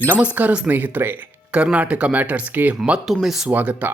ನಮಸ್ಕಾರ ಸ್ನೇಹಿತರೆ, ಕರ್ನಾಟಕ ಮ್ಯಾಟರ್ಸ್ಗೆ ಮತ್ತೊಮ್ಮೆ ಸ್ವಾಗತ.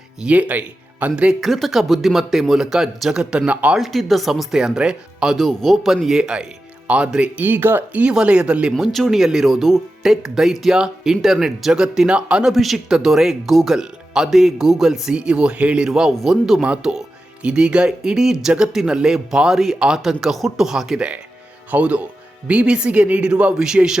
ಎಐ ಅಂದ್ರೆ ಕೃತಕ ಬುದ್ಧಿಮತ್ತೆ ಮೂಲಕ ಜಗತ್ತನ್ನ ಆಳ್ತಿದ್ದ ಸಂಸ್ಥೆ ಅಂದ್ರೆ ಅದು ಓಪನ್ ಎಐ. ಆದ್ರೆ ಈಗ ಈ ವಲಯದಲ್ಲಿ ಮುಂಚೂಣಿಯಲ್ಲಿರೋದು ಟೆಕ್ ದೈತ್ಯ, ಇಂಟರ್ನೆಟ್ ಜಗತ್ತಿನ ಅನಭಿಷಿಕ್ತ ದೊರೆ ಗೂಗಲ್. ಅದೇ ಗೂಗಲ್ ಸಿಇಒ ಹೇಳಿರುವ ಒಂದು ಮಾತು, ಇದೀಗ ಇಡೀ ಜಗತ್ತಿನಲ್ಲೇ ಭಾರಿ ಆತಂಕ ಹುಟ್ಟು ಹಾಕಿದೆ. ಹೌದು ಬಿಬಿಸಿಗೆ ನೀಡಿರುವ ವಿಶೇಷ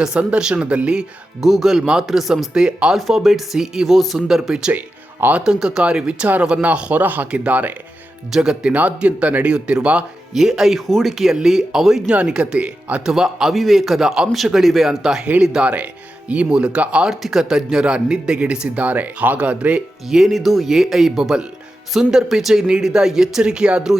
ಸಂದರ್ಶನದಲ್ಲಿ ಗೂಗಲ್ ಮಾತೃ ಸಂಸ್ಥೆ ಆಲ್ಫಾಬೆಟ್ ಸಿಇಒ ಸುಂದರ್ ಪಿಚೈ ಆತಂಕಕಾರಿ ವಿಚಾರವನ್ನ ಹೊರಹಾಕಿದ್ದಾರೆ. ಜಗತ್ತಿನಾದ್ಯಂತ ನಡೆಯುತ್ತಿರುವ ಎಐ ಹೂಡಿಕೆಯಲ್ಲಿ ಅವೈಜ್ಞಾನಿಕತೆ ಅಥವಾ ಅವಿವೇಕದ ಅಂಶಗಳಿವೆ ಅಂತ ಹೇಳಿದ್ದಾರೆ. ಈ ಮೂಲಕ ಆರ್ಥಿಕ ತಜ್ಞರ ನಿದ್ದೆಗೆಡಿಸಿದ್ದಾರೆ. ಹಾಗಾದ್ರೆ ಏನಿದು ಎಐ ಬಬಲ್? ಸುಂದರ್ ಪಿಚೈ ನೀಡಿದ ಎಚ್ಚರಿಕೆಯಾದ್ರೂ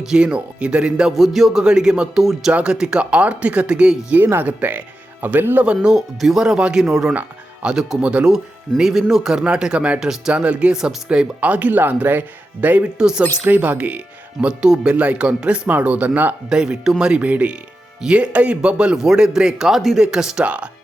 ಏನು? ಇದರಿಂದ ಉದ್ಯೋಗಗಳಿಗೆ ಮತ್ತು ಜಾಗತಿಕ ಆರ್ಥಿಕತೆಗೆ ಏನಾಗುತ್ತೆ? ಅವೆಲ್ಲವನ್ನು ವಿವರವಾಗಿ ನೋಡೋಣ. ಅದಕ್ಕೂ ಮೊದಲು ನೀವಿನ್ನೂ ಕರ್ನಾಟಕ ಮ್ಯಾಟರ್ಸ್ ಚಾನಲ್ಗೆ ಸಬ್ಸ್ಕ್ರೈಬ್ ಆಗಿಲ್ಲ ಅಂದರೆ ದಯವಿಟ್ಟು ಸಬ್ಸ್ಕ್ರೈಬ್ ಆಗಿ ಮತ್ತು ಬೆಲ್ ಐಕಾನ್ ಪ್ರೆಸ್ ಮಾಡೋದನ್ನು ದಯವಿಟ್ಟು ಮರಿಬೇಡಿ. ಎಐ ಬಬಲ್ ಒಡೆದ್ರೆ ಕಾದಿದೆ ಕಷ್ಟ.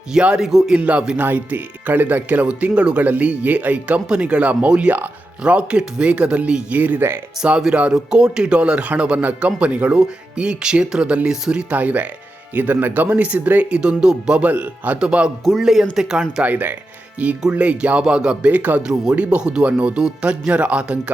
ಯಾರಿಗೂ ಇಲ್ಲ ವಿನಾಯಿತಿ. ಕಳೆದ ಕೆಲವು ತಿಂಗಳುಗಳಲ್ಲಿ ಎಐ ಕಂಪನಿಗಳ ಮೌಲ್ಯ ರಾಕೆಟ್ ವೇಗದಲ್ಲಿ ಏರಿದೆ. ಸಾವಿರಾರು ಕೋಟಿ ಡಾಲರ್ ಹಣವನ್ನ ಕಂಪನಿಗಳು ಈ ಕ್ಷೇತ್ರದಲ್ಲಿ ಸುರಿತಾ ಇವೆ. ಇದನ್ನ ಗಮನಿಸಿದ್ರೆ ಇದೊಂದು ಬಬಲ್ ಅಥವಾ ಗುಳ್ಳೆಯಂತೆ ಕಾಣ್ತಾ ಇದೆ. ಈ ಗುಳ್ಳೆ ಯಾವಾಗ ಬೇಕಾದರೂ ಒಡಿಬಹುದು ಅನ್ನೋದು ತಜ್ಞರ ಆತಂಕ.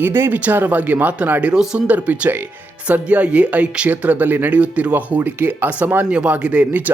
ಇದೇ ವಿಚಾರವಾಗಿ ಮಾತನಾಡಿರೋ ಸುಂದರ್ ಪಿಚೈ, ಸದ್ಯ ಎಐ ಕ್ಷೇತ್ರದಲ್ಲಿ ನಡೆಯುತ್ತಿರುವ ಹೂಡಿಕೆ ಅಸಾಮಾನ್ಯವಾಗಿದೆ ನಿಜ,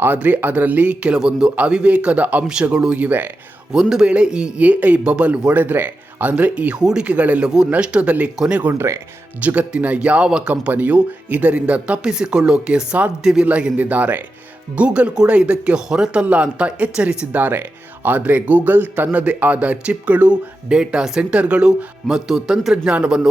ಆದರೆ ಅದರಲ್ಲಿ ಕೆಲವೊಂದು ಅವಿವೇಕದ ಅಂಶಗಳು ಇವೆ. ಒಂದು ವೇಳೆ ಈ ಎಐ ಬಬಲ್ ಒಡೆದ್ರೆ, ಅಂದ್ರೆ ಈ ಹೂಡಿಕೆಗಳೆಲ್ಲವೂ ನಷ್ಟದಲ್ಲಿ ಕೊನೆಗೊಂಡ್ರೆ, ಜಗತ್ತಿನ ಯಾವ ಕಂಪನಿಯೂ ಇದರಿಂದ ತಪ್ಪಿಸಿಕೊಳ್ಳೋಕೆ ಸಾಧ್ಯವಿಲ್ಲ ಎಂದಿದ್ದಾರೆ. ಗೂಗಲ್ ಕೂಡ ಇದಕ್ಕೆ ಹೊರತಲ್ಲ ಅಂತ ಎಚ್ಚರಿಸಿದ್ದಾರೆ. ಆದರೆ ಗೂಗಲ್ ತನ್ನದೇ ಆದ ಚಿಪ್ಗಳು, ಡೇಟಾ ಸೆಂಟರ್ಗಳು ಮತ್ತು ತಂತ್ರಜ್ಞಾನವನ್ನು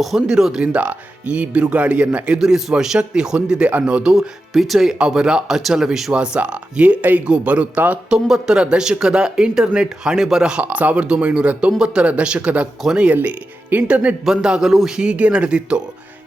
ಹೊಂದಿರೋದ್ರಿಂದ ಈ ಬಿರುಗಾಳಿಯನ್ನು ಎದುರಿಸುವ ಶಕ್ತಿ ಹೊಂದಿದೆ ಅನ್ನೋದು ಪಿಚೈ ಅವರ ಅಚಲ ವಿಶ್ವಾಸ. ಎಐಗೂ ಬರುತ್ತಾ ತೊಂಬತ್ತರ ದಶಕದ ಇಂಟರ್ನೆಟ್ ಹಣೆಬರಹ ಸಾವಿರದ ಒಂಬೈನೂರ ತೊಂಬತ್ತರ ದಶಕದ ಕೊನೆಯಲ್ಲಿ ಇಂಟರ್ನೆಟ್ ಬಂದಾಗಲೂ ಹೀಗೆ ನಡೆದಿತ್ತು.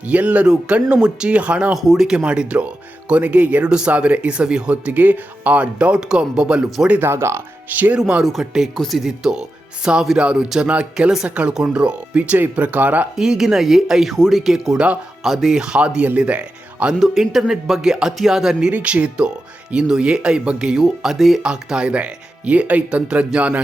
ಎಲ್ಲರೂ ಕಣ್ಣು ಮುಚ್ಚಿ ಹಣ ಹೂಡಿಕೆ ಮಾಡಿದ್ರು. ಕೊನೆಗೆ ಎರಡು ಸಾವಿರ ಇಸವಿ ಹೊತ್ತಿಗೆ ಆ ಡಾಟ್ ಕಾಮ್ ಬಬಲ್ ಒಡೆದಾಗ ಷೇರು ಮಾರುಕಟ್ಟೆ ಕುಸಿದಿತ್ತು. ಸಾವಿರಾರು ಜನ ಕೆಲಸ ಕಳ್ಕೊಂಡ್ರು. ವಿಜಯ್ ಪ್ರಕಾರ ಈಗಿನ ಎಐ ಹೂಡಿಕೆ ಕೂಡ ಅದೇ ಹಾದಿಯಲ್ಲಿದೆ. ಅಂದು ಇಂಟರ್ನೆಟ್ ಬಗ್ಗೆ ಅತಿಯಾದ ನಿರೀಕ್ಷೆ ಇತ್ತು. ಇನ್ನು ಎಐ ಬಗ್ಗೆಯೂ ಅದೇ ಆಗ್ತಾ ಇದೆ. ಎಐ ತಂತ್ರಜ್ಞಾನ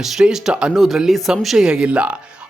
ಶ್ರೇಷ್ಠ ಅನ್ನೋದ್ರಲ್ಲಿ ಸಂಶಯ ಇಲ್ಲ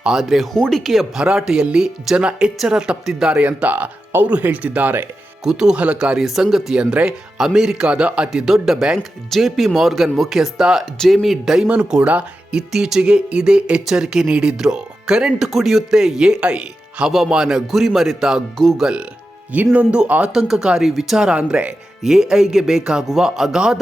ಆದರೆ ಹೂಡಿಕೆಯ ಭರಾಟೆಯಲ್ಲಿ ಜನ ಎಚ್ಚರ ತಪ್ಪಿದ್ದಾರೆ ಅಂತ ಅವರು ಹೇಳ್ತಿದ್ದಾರೆ. ಕುತೂಹಲಕಾರಿ ಸಂಗತಿ ಅಂದ್ರೆ ಅಮೆರಿಕಾದ ಅತಿ ದೊಡ್ಡ ಬ್ಯಾಂಕ್ ಜೆ ಪಿ ಮಾರ್ಗನ್ ಮುಖ್ಯಸ್ಥ ಜೇಮಿ ಡೈಮನ್ ಕೂಡ ಇತ್ತೀಚೆಗೆ ಇದೇ ಎಚ್ಚರಿಕೆ ನೀಡಿದ್ರು. ಕರೆಂಟ್ ಕುಡಿಯುತ್ತೆ ಎಐ ಹವಾಮಾನ ಗುರಿಮರೆತ ಗೂಗಲ್. ಇನ್ನೊಂದು ಆತಂಕಕಾರಿ ವಿಚಾರ ಅಂದರೆ ಎಐಗೆ ಬೇಕಾಗುವ ಅಗಾಧ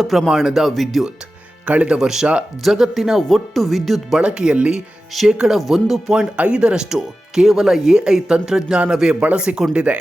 ಪ್ರಮಾಣದ ವಿದ್ಯುತ್. ಕಳೆದ ವರ್ಷ ಜಗತ್ತಿನ ಒಟ್ಟು ವಿದ್ಯುತ್ ಬಳಕೆಯಲ್ಲಿ ಶೇಕಡ ಒಂದು ಪಾಯಿಂಟ್ ಐದರಷ್ಟು ಕೇವಲ ಎಐ ತಂತ್ರಜ್ಞಾನವೇ ಬಳಸಿಕೊಂಡಿದೆ.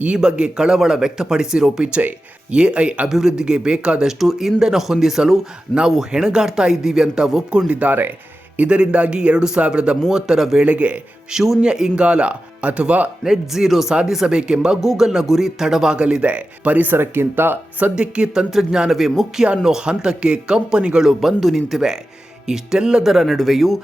ಈ ಬಗ್ಗೆ ಕಳವಳ ವ್ಯಕ್ತಪಡಿಸಿರೋ ಪಿಚೈ, ಎಐ ಅಭಿವೃದ್ಧಿಗೆ ಬೇಕಾದಷ್ಟು ಇಂಧನ ಹೊಂದಿಸಲು ನಾವು ಹೆಣಗಾಡ್ತಾ ಇದ್ದೀವಿ ಅಂತ ಒಪ್ಕೊಂಡಿದ್ದಾರೆ. ಇದರಿಂದಾಗಿ ಎರಡು ಸಾವಿರದ ಮೂವತ್ತರ ವೇಳೆಗೆ ಶೂನ್ಯ ಇಂಗಾಲ ಅಥವಾ ನೆಟ್ ಝೀರೋ ಸಾಧಿಸಬೇಕೆಂಬ ಗೂಗಲ್ನ ಗುರಿ ತಡವಾಗಲಿದೆ. ಪರಿಸರಕ್ಕಿಂತ ಸದ್ಯಕ್ಕೆ ತಂತ್ರಜ್ಞಾನವೇ ಮುಖ್ಯ ಅನ್ನೋ ಹಂತಕ್ಕೆ ಕಂಪನಿಗಳು ಬಂದು ನಿಂತಿವೆ. ಇಷ್ಟೆಲ್ಲದರ ನಡುವೆಯೂ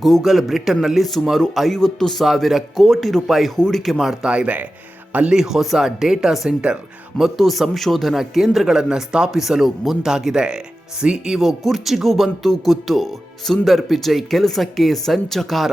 ಗೂಗಲ್ ಬ್ರಿಟನ್ನಲ್ಲಿ ಸುಮಾರು ಐವತ್ತು ಸಾವಿರ ಕೋಟಿ ರೂಪಾಯಿ ಹೂಡಿಕೆ ಮಾಡ್ತಾ ಇದೆ. ಅಲ್ಲಿ ಹೊಸ ಡೇಟಾ ಸೆಂಟರ್ ಮತ್ತು ಸಂಶೋಧನಾ ಕೇಂದ್ರಗಳನ್ನು ಸ್ಥಾಪಿಸಲು ಮುಂದಾಗಿದೆ. ಸಿಇಒ ಕುರ್ಚಿಗೂ ಬಂತು ಕುತ್ತು. ಸುಂದರ್ ಪಿಚೈ ಕೆಲಸಕ್ಕೆ ಸಂಚಕಾರ.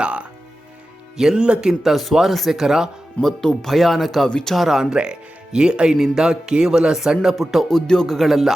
ಎಲ್ಲಕ್ಕಿಂತ ಸ್ವಾರಸ್ಯಕರ ಮತ್ತು ಭಯಾನಕ ವಿಚಾರ ಅಂದ್ರೆ ಎಐನಿಂದ ಕೇವಲ ಸಣ್ಣ ಪುಟ್ಟ ಉದ್ಯೋಗಗಳಲ್ಲ,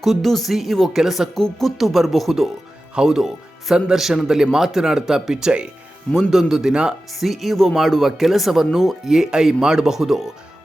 ಖುದ್ದು ಸಿಇಒ ಕೆಲಸಕ್ಕೂ ಕುತ್ತು ಬರಬಹುದು. ಹೌದು, ಸಂದರ್ಶನದಲ್ಲಿ ಮಾತನಾಡುತ್ತಾ ಪಿಚೈ, ಮುಂದೊಂದು ದಿನ ಸಿಇಒ ಮಾಡುವ ಕೆಲಸವನ್ನು ಎಐ ಮಾಡಬಹುದು.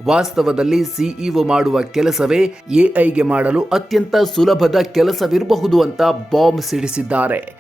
ವಾಸ್ತವದಲ್ಲಿ ಸಿಇಒ ಮಾಡುವ ಕೆಲಸವೇ ಎಐಗೆ ಮಾಡಲು ಅತ್ಯಂತ ಸುಲಭದ ಕೆಲಸವಿರಬಹುದು ಅಂತ ಬಾಂಬ್ ಸಿಡಿಸಿದ್ದಾರೆ.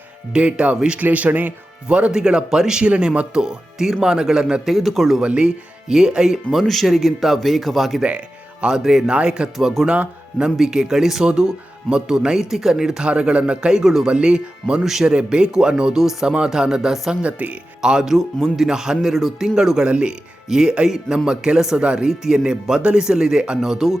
ಡೇಟಾ ವಿಶ್ಲೇಷಣೆ, ವರದಿಗಳ ಪರಿಶೀಲನೆ ಮತ್ತು ತೀರ್ಮಾನಗಳನ್ನು ತೆಗೆದುಕೊಳ್ಳುವಲ್ಲಿ ಎಐ ಮನುಷ್ಯರಿಗಿಂತ ವೇಗವಾಗಿದೆ. ಆದರೆ ನಾಯಕತ್ವ ಗುಣ, ನಂಬಿಕೆ ಗಳಿಸೋದು ಮತ್ತು ನೈತಿಕ ನಿರ್ಧಾರಗಳನ್ನು ಕೈಗೊಳ್ಳುವಲ್ಲಿ ಮನುಷ್ಯರೇ ಬೇಕು ಅನ್ನೋದು ಸಮಾಧಾನದ ಸಂಗತಿ. ಆದರೂ ಮುಂದಿನ ಹನ್ನೆರಡು ತಿಂಗಳುಗಳಲ್ಲಿ ಎಐ ನಮ್ಮ ಕೆಲಸದ ರೀತಿಯನ್ನೇ ಬದಲಿಸಲಿದೆ ಅನ್ನೋದು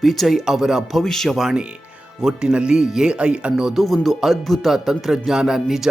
ಪಿಚೈ ಅವರ ಭವಿಷ್ಯವಾಣಿ. ಒಟ್ಟಿನಲ್ಲಿ ಎಐ ಅನ್ನೋದು ಒಂದು ಅದ್ಭುತ ತಂತ್ರಜ್ಞಾನ ನಿಜ.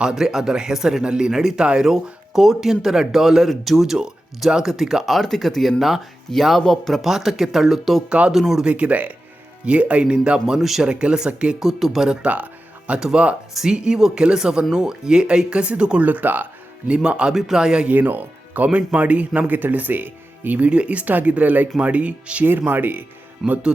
ಆದರೆ ಅದರ ಹೆಸರಿನಲ್ಲಿ ನಡೀತಾ ಇರೋ ಕೋಟ್ಯಂತರ ಡಾಲರ್ ಜೂಜು ಜಾಗತಿಕ ಆರ್ಥಿಕತೆಯನ್ನ ಯಾವ ಪ್ರಪಾತಕ್ಕೆ ತಳ್ಳುತ್ತೋ ಕಾದು ನೋಡಬೇಕಿದೆ. ಎಐನಿಂದ ಮನುಷ್ಯರ ಕೆಲಸಕ್ಕೆ ಕುತ್ತು ಬರುತ್ತಾ? ಅಥವಾ ಸಿಇಒ ಕೆಲಸವನ್ನು ಎಐ ಕಸಿದುಕೊಳ್ಳುತ್ತಾ? ನಿಮ್ಮ ಅಭಿಪ್ರಾಯ ಏನು? ಕಾಮೆಂಟ್ ಮಾಡಿ ನಮಗೆ ತಿಳಿಸಿ. ಈ ವಿಡಿಯೋ ಇಷ್ಟ ಆಗಿದ್ರೆ ಲೈಕ್ ಮಾಡಿ, ಶೇರ್ ಮಾಡಿ. ಮತ್ತು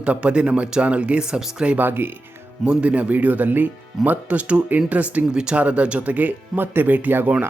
ತಪ್ಪದೆ ನಮ್ಮ ಚಾನಲ್ಗೆ ಸಬ್ಸ್ಕ್ರೈಬ್ ಆಗಿ. ಮುಂದಿನ ವಿಡಿಯೋದಲ್ಲಿ ಮತ್ತಷ್ಟು ಇಂಟ್ರೆಸ್ಟಿಂಗ್ ವಿಚಾರದ ಜೊತೆಗೆ ಮತ್ತೆ ಭೇಟಿಯಾಗೋಣ.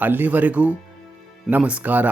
ಅಲ್ಲಿವರೆಗೂ ನಮಸ್ಕಾರ.